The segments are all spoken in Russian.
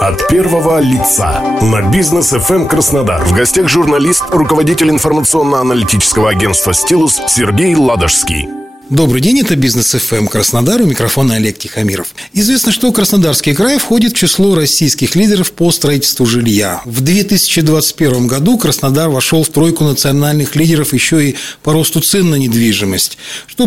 От первого лица на бизнес FM Краснодар. В гостях журналист, руководитель информационно-аналитического агентства «Стилус» Сергей Ладожский. Добрый день, это Бизнес ФМ Краснодар, у микрофона Олег Тихомиров. Известно, что Краснодарский край входит в число российских лидеров по строительству жилья. В 2021 году Краснодар вошел в тройку национальных лидеров еще и по росту цен на недвижимость. Что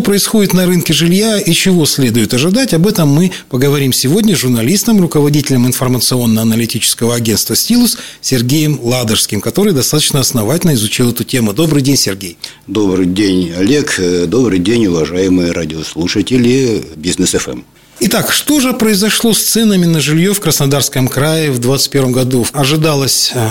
происходит на рынке жилья и чего следует ожидать, об этом мы поговорим сегодня с журналистом, руководителем информационно-аналитического агентства «Стилус» Сергеем Ладожским, который достаточно основательно изучил эту тему. Добрый день, Сергей. Добрый день, Олег. Добрый день, уважаемые уважаемые радиослушатели Бизнес ФМ. Итак, что же произошло с ценами на жилье в Краснодарском крае в 2021 году? Ожидалось э,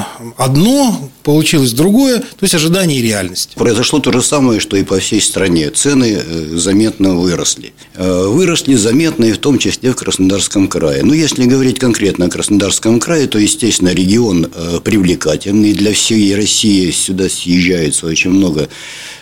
одно, получилось другое, то есть ожидание и реальность. Произошло то же самое, что и по всей стране. Цены э, заметно выросли. Э, выросли заметно и в том числе в Краснодарском крае. Но если говорить конкретно о Краснодарском крае, то, естественно, регион привлекательный для всей России. Сюда съезжается очень много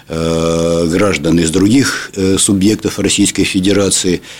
граждан из других субъектов Российской Федерации –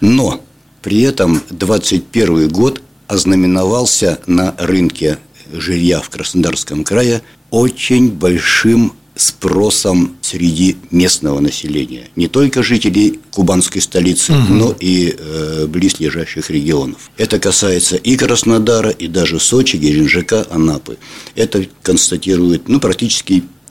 но при этом 2021 год ознаменовался на рынке жилья в Краснодарском крае очень большим спросом среди местного населения. Не только жителей кубанской столицы, угу. но и э, близлежащих регионов. Это касается и Краснодара, и даже Сочи, Геленджика, Анапы. Это констатирует ну, практически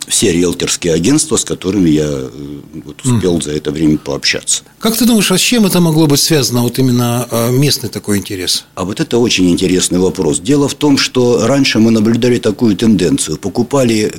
все риэлторские агентства, с которыми я э, вот, успел mm. за это время пообщаться. Как ты думаешь, а с чем это могло быть связано, вот именно э, местный такой интерес? А вот это очень интересный вопрос. Дело в том, что раньше мы наблюдали такую тенденцию. Покупали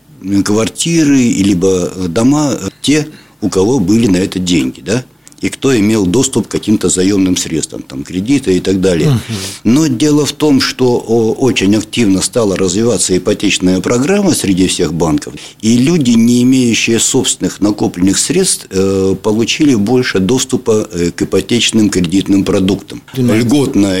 квартиры, либо дома те, у кого были на это деньги, да? И кто имел доступ к каким-то заемным средствам, там, кредиты и так далее. Угу. Но дело в том, что очень активно стала развиваться ипотечная программа среди всех банков, и люди, не имеющие собственных накопленных средств, э, получили больше доступа э, к ипотечным кредитным продуктам. Понимаете? Льготная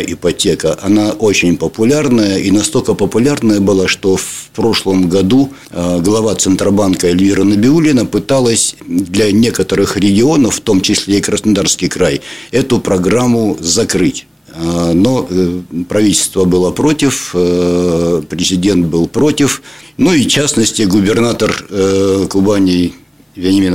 ипотека, она очень популярная, и настолько популярная была, что в прошлом году э, глава Центробанка Эльвира Набиулина пыталась для некоторых регионов, в том числе и Краснодарский край, эту программу закрыть. А, но э, правительство было против, э, президент был против, ну и в частности губернатор э, Кубани Вениамин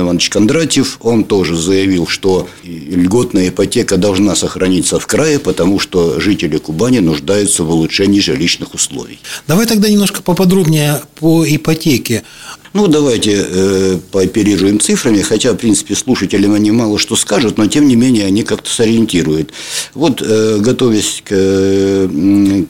Иванович Кондратьев, он тоже заявил, что льготная ипотека должна сохраниться в крае, потому что жители Кубани нуждаются в улучшении жилищных условий. Давай тогда немножко поподробнее по ипотеке. Ну, давайте э, пооперируем цифрами, хотя, в принципе, слушателям они мало что скажут, но, тем не менее, они как-то сориентируют. Вот, э, готовясь к, э,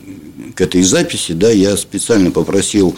к этой записи, да, я специально попросил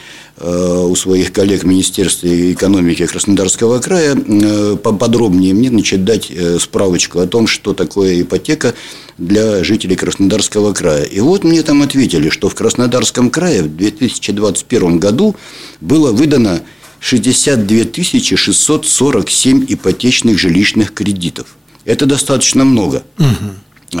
у своих коллег в Министерстве экономики Краснодарского края э, поподробнее мне значит, дать э, справочку о том, что такое ипотека для жителей Краснодарского края. И вот мне там ответили, что в Краснодарском крае в 2021 году было выдано 62 647 ипотечных жилищных кредитов. Это достаточно много. Угу.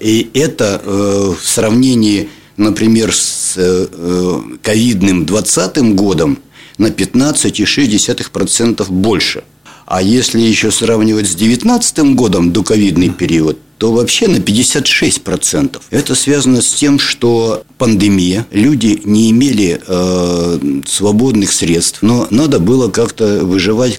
И это в сравнении например, с э, э, ковидным 2020 годом на 15,6% больше. А если еще сравнивать с 2019 годом, до ковидный период, то вообще на 56%. Это связано с тем, что пандемия, люди не имели э, свободных средств, но надо было как-то выживать,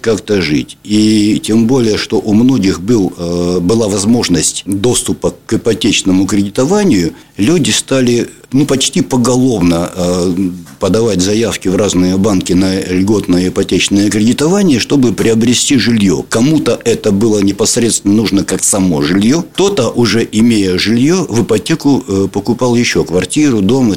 как-то жить. И тем более, что у многих был, э, была возможность доступа к ипотечному кредитованию, люди стали ну, почти поголовно э, подавать заявки в разные банки на льготное ипотечное кредитование, чтобы приобрести жилье. Кому-то это было непосредственно нужно как само жилье, кто-то, уже имея жилье, в ипотеку э, покупал еще квартиру, дом и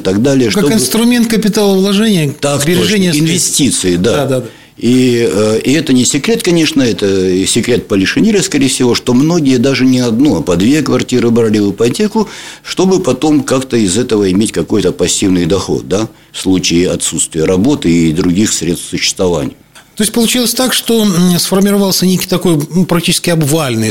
так далее. Как чтобы... инструмент капиталовложения, так, сбережения точно, инвестиции, да. да, да, да. И, э, и это не секрет, конечно, это секрет Полишинеля, скорее всего, что многие даже не одну, а по две квартиры брали в ипотеку, чтобы потом как-то из этого иметь какой-то пассивный доход, да, в случае отсутствия работы и других средств существования. То есть получилось так, что сформировался некий такой ну, практически обвальный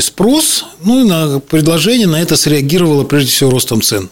спрос, ну и на предложение на это среагировало прежде всего ростом цен.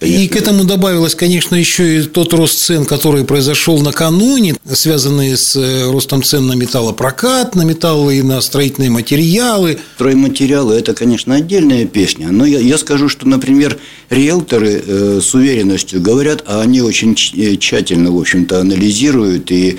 И к этому добавилось, конечно, еще и тот рост цен, который произошел накануне, связанный с э, ростом цен на металлопрокат, на металлы и на строительные материалы. Стройматериалы – это, конечно, отдельная песня. Но я, я скажу, что, например, риэлторы э, с уверенностью говорят, а они очень э, тщательно, в общем-то, анализируют и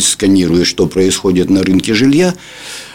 сканируют, что происходит на рынке жилья.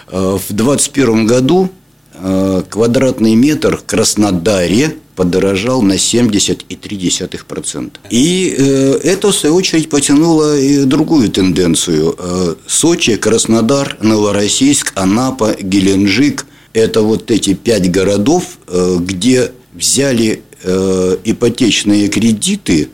Э, в 2021 году э, квадратный метр в Краснодаре подорожал на 70,3%. И э, это, в свою очередь, потянуло и другую тенденцию. Э, Сочи, Краснодар, Новороссийск, Анапа, Геленджик – это вот эти пять городов, э, где взяли э, ипотечные кредиты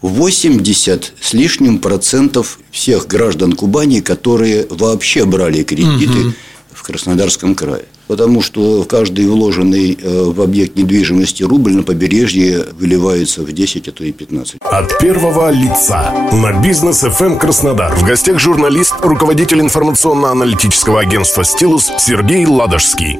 80 с лишним процентов всех граждан Кубани, которые вообще брали кредиты угу. В Краснодарском крае потому что каждый вложенный э, в объект недвижимости рубль на побережье выливается в 10, а то и 15. От первого лица на бизнес FM эм Краснодар. В гостях журналист, руководитель информационно-аналитического агентства «Стилус» Сергей Ладожский.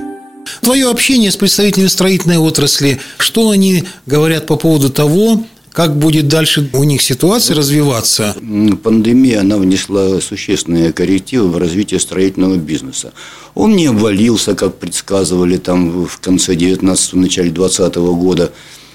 Твое общение с представителями строительной отрасли, что они говорят по поводу того, как будет дальше у них ситуация развиваться? Пандемия, она внесла существенные коррективы в развитие строительного бизнеса. Он не обвалился, как предсказывали там в конце 19-го, начале 20 -го года.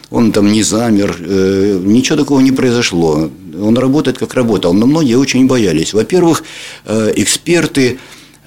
Он там не замер, э, ничего такого не произошло. Он работает, как работал. Но многие очень боялись. Во-первых, э, эксперты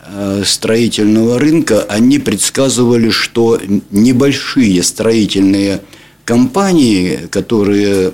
э, строительного рынка, они предсказывали, что небольшие строительные компании, которые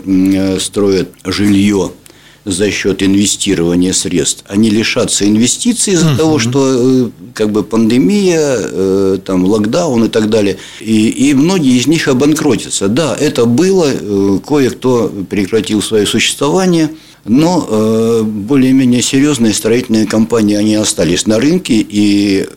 строят жилье за счет инвестирования средств, они лишатся инвестиций из-за uh-huh. того, что э, как бы пандемия, э, там локдаун и так далее, и, и многие из них обанкротятся. Да, это было, э, кое-кто прекратил свое существование, но более-менее серьезные строительные компании они остались на рынке и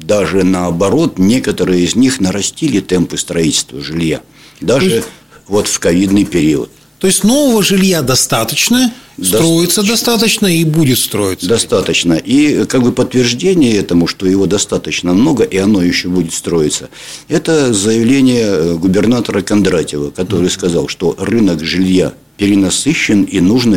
даже наоборот некоторые из них нарастили темпы строительства жилья даже есть, вот в ковидный период. То есть нового жилья достаточно, строится достаточно и будет строиться. Достаточно. И как бы подтверждение этому, что его достаточно много, и оно еще будет строиться, это заявление э, губернатора Кондратьева, который mm-hmm. сказал, что рынок жилья перенасыщен и нужно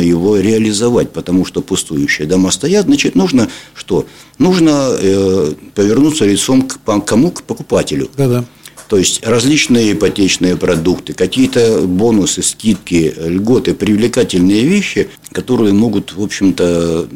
его реализовать, потому что пустующие дома стоят, значит, нужно что? Нужно э, повернуться лицом к кому? К покупателю. Да-да. То есть различные ипотечные продукты, какие-то бонусы, скидки, льготы, привлекательные вещи, которые могут, в общем-то,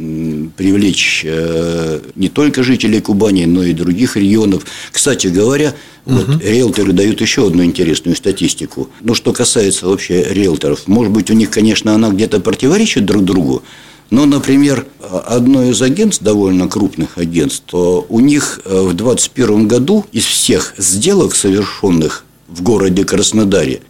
привлечь э, не только жителей Кубани, но и других регионов. Кстати говоря, вот угу. риэлторы дают еще одну интересную статистику. Ну, что касается вообще риэлторов, может быть, у них, конечно, она где-то противоречит друг другу, но, например, одно из агентств, довольно крупных агентств, у них э, в 2021 году из всех сделок, совершенных в городе Краснодаре,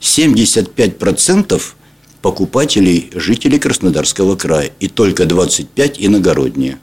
75% покупателей – жители Краснодарского края, и только 25% – иногородние.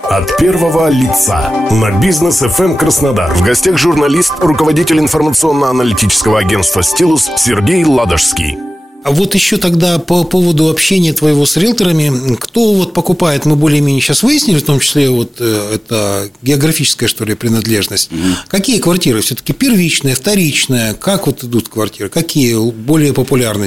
От первого лица на бизнес FM эм Краснодар. В гостях журналист, руководитель информационно-аналитического агентства «Стилус» Сергей Ладожский. А вот еще тогда по поводу общения твоего с риэлторами, кто вот покупает, мы более-менее сейчас выяснили, в том числе вот э, это географическая, что ли, принадлежность. Угу. Какие квартиры? Все-таки первичная, вторичная? Как вот идут квартиры? Какие более популярны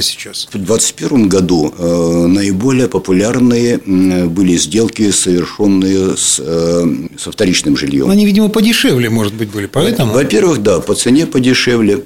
сейчас? В 2021 году э, наиболее популярные были сделки, совершенные с, э, со вторичным жильем. Они, видимо, подешевле, может быть, были, поэтому? Во-первых, да, по цене подешевле.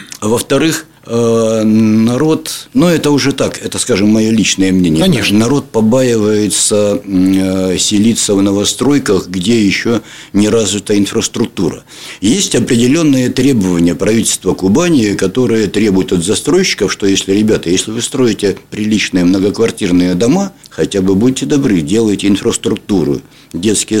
А во-вторых, народ, ну это уже так, это, скажем, мое личное мнение. Конечно. Народ побаивается э, селиться в новостройках, где еще не развита инфраструктура. Есть определенные требования правительства Кубани, которые требуют от застройщиков, что если, ребята, если вы строите приличные многоквартирные дома, хотя бы будьте добры, делайте инфраструктуру детские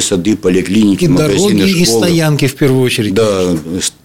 сады, поликлиники, и магазины, дороги, школы. и стоянки в первую очередь. Да,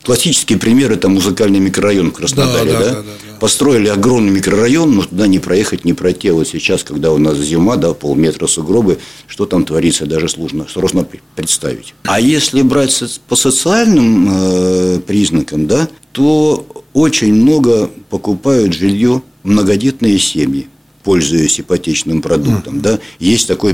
классический пример – это музыкальный микрорайон в Краснодаре. Да, да, да? Да, да, да. Построили огромный микрорайон, но туда не проехать, не пройти. Вот сейчас, когда у нас зима, да, полметра сугробы, что там творится, даже сложно, сложно представить. А если брать по социальным э, признакам, да, то очень много покупают жилье многодетные семьи пользуясь ипотечным продуктом. Да? Есть такой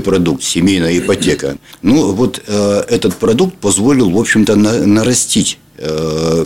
продукт – семейная ипотека. Ну, вот э, этот продукт позволил, в общем-то, на, нарастить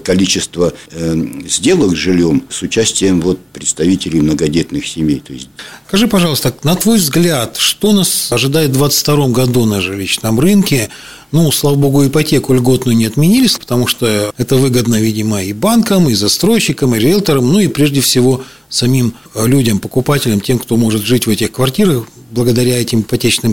количество э, сделок с жильем с участием вот представителей многодетных семей. То есть... Скажи, пожалуйста, на твой взгляд, что нас ожидает в 2022 году на жилищном рынке? Ну, слава богу, ипотеку льготную не отменили, потому что это выгодно, видимо, и банкам, и застройщикам, и риэлторам, ну и прежде всего самим людям, покупателям, тем, кто может жить в этих квартирах благодаря этим ипотечным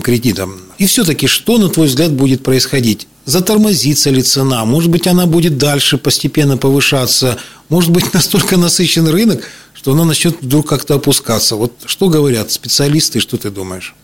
кредитам. И все-таки, что, на твой взгляд, будет происходить? Затормозится ли цена? Может быть, она будет дальше постепенно повышаться? Может быть, настолько насыщен рынок, что она начнет вдруг как-то опускаться? Вот что говорят специалисты, что ты думаешь?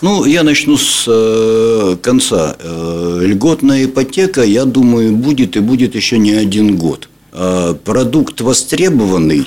Ну, я начну с э, конца. Э, льготная ипотека, я думаю, будет и будет еще не один год. Э, продукт востребованный,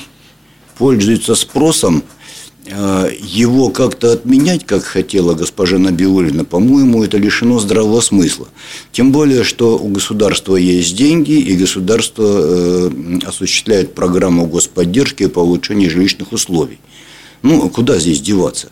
пользуется спросом – его как-то отменять, как хотела госпожа Набиулина, по-моему, это лишено здравого смысла. Тем более, что у государства есть деньги, и государство э, осуществляет программу господдержки по улучшению жилищных условий. Ну, куда здесь деваться?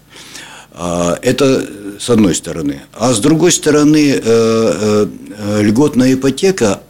А, это с одной стороны. А с другой стороны, э, э, льготная ипотека,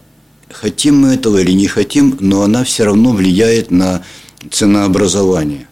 хотим мы этого или не хотим, но она все равно влияет на ценообразование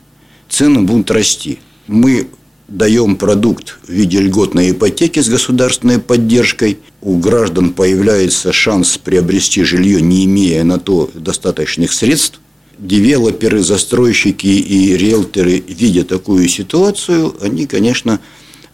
цены будут расти. Мы даем продукт в виде льготной ипотеки с государственной поддержкой. У граждан появляется шанс приобрести жилье, не имея на то достаточных средств. Девелоперы, застройщики и риэлторы, видя такую ситуацию, они, конечно,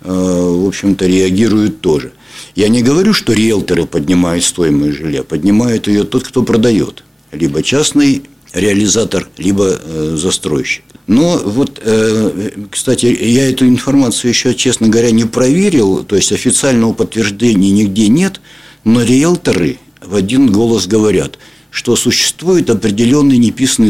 э, в общем-то, реагируют тоже. Я не говорю, что риэлторы поднимают стоимость жилья, поднимает ее тот, кто продает. Либо частный реализатор, либо э, застройщик. Но вот, э, кстати, я эту информацию еще, честно говоря, не проверил, то есть официального подтверждения нигде нет, но риэлторы в один голос говорят, что существует определенный неписанный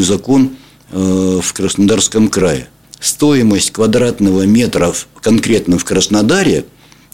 закон э, в Краснодарском крае. Стоимость квадратного метра конкретно в Краснодаре,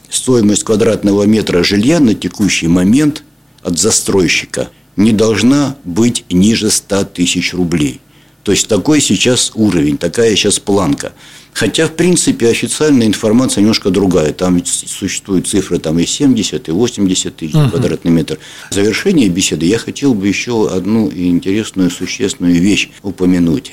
стоимость квадратного метра жилья на текущий момент от застройщика не должна быть ниже 100 тысяч рублей – то есть такой сейчас уровень, такая сейчас планка. Хотя, в принципе, официальная информация немножко другая. Там существуют цифры там и 70, и 80 тысяч uh-huh. квадратный метр. В завершение беседы я хотел бы еще одну интересную, существенную вещь упомянуть,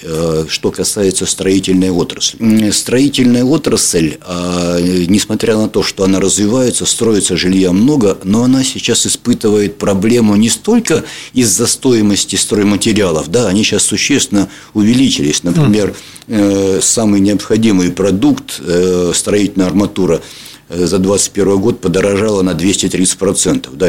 э, что касается строительной отрасли. Строительная отрасль, а, несмотря на то, что она развивается, строится жилья много, но она сейчас испытывает проблему не столько из-за стоимости стройматериалов, да, они сейчас существенно увеличились. Например, самый необходимый продукт, э, строительная арматура, э, за 2021 год подорожала на 230%. Да,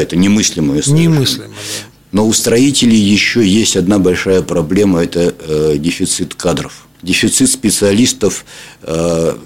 это немыслимое. Немыслимо, да. Но у строителей еще есть одна большая проблема – это дефицит кадров. Дефицит специалистов,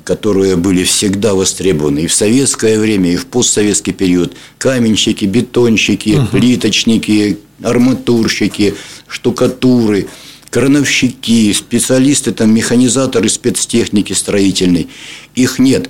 которые были всегда востребованы и в советское время, и в постсоветский период. Каменщики, бетонщики, угу. плиточники, арматурщики, штукатуры – крановщики, специалисты, там, механизаторы спецтехники строительной, их нет.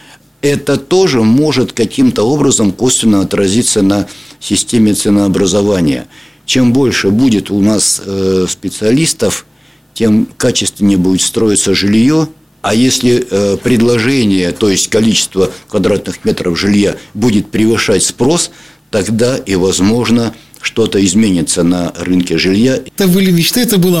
Это тоже может каким-то образом косвенно отразиться на системе ценообразования. Чем больше будет у нас э, специалистов, тем качественнее будет строиться жилье, а если э, предложение, то есть количество квадратных метров жилья будет превышать спрос, тогда и возможно что-то изменится на рынке жилья. Это были мечты, это было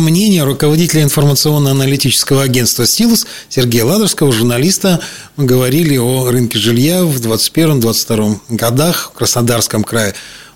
мнение руководителя информационно-аналитического агентства «Стилус» Сергея Ладожского, журналиста. Мы говорили о рынке жилья в 2021-2022 годах в Краснодарском крае.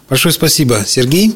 Большое спасибо, Сергей.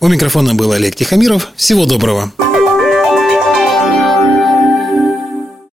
У микрофона был Олег Тихомиров. Всего доброго.